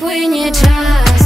płynie czas.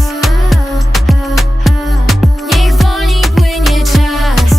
Niech wolniej płynie czas.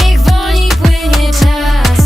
Niech wolniej płynie czas.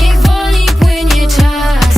Niech wolniej płynie czas.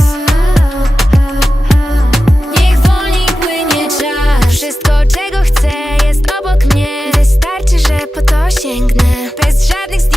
Niech wolniej płynie czas. Wszystko czego chcę jest obok mnie. Wystarczy, że po to sięgnę. Bez żadnych zdjęć